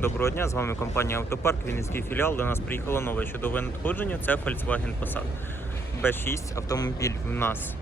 Доброго дня, з вами компанія Автопарк, Вінницький філіал. До нас приїхало нове чудове надходження. Це Volkswagen Passat B6. Автомобіль в нас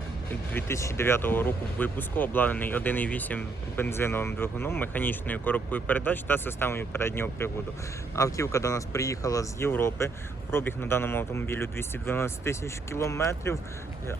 2009 року випуску, обладнаний 1,8 бензиновим двигуном, механічною коробкою передач та системою переднього приводу. Автівка до нас приїхала з Європи. Пробіг на даному автомобілю 212 тисяч кілометрів,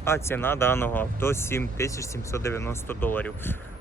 а ціна даного авто 7790 доларів.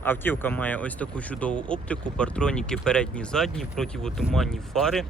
Автівка має ось таку чудову оптику, партроніки передні, задні, противотуманні фари,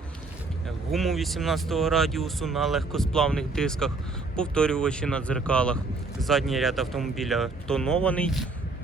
гуму 18 радіусу на легкосплавних дисках, повторювачі на дзеркалах. Задній ряд автомобіля тонований,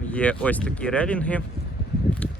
є ось такі релінги.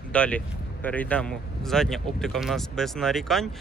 Далі перейдемо. Задня оптика в нас без нарікань.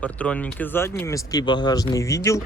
Партроніки задні, місткий багажний відділ.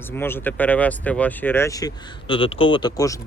Зможете перевезти ваші речі. Додатково також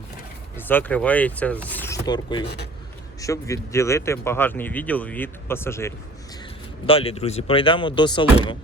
закривається з шторкою, щоб відділити багажний відділ від пасажирів. Далі, друзі, пройдемо до салону.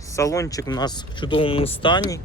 Салончик у нас в чудовому стані.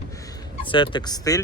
Це текстиль.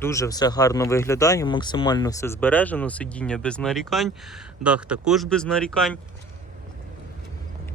Дуже все гарно виглядає, максимально все збережено, сидіння без нарікань, дах також без нарікань.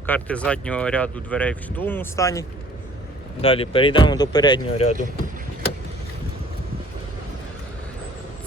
Карти заднього ряду дверей в чудовому стані. Далі перейдемо до переднього ряду.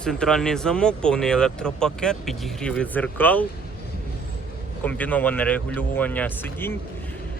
Центральний замок, повний електропакет, підігріви дзеркал, комбіноване регулювання сидінь.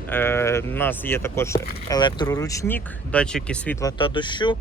Е, у нас є також електроручник, датчики світла та дощу,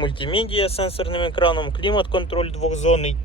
мультимедіа з сенсорним екраном, клімат-контроль двохзонний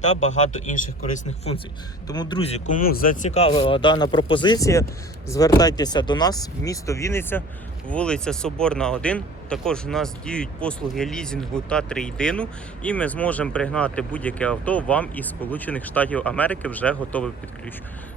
та багато інших корисних функцій. Тому, друзі, кому зацікавила дана пропозиція, звертайтеся до нас, місто Вінниця, вулиця Соборна, 1. Також у нас діють послуги лізінгу та трейдину, і ми зможемо пригнати будь-яке авто вам із Сполучених Штатів Америки вже готове під ключ.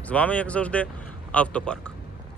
З вами, як завжди, автопарк.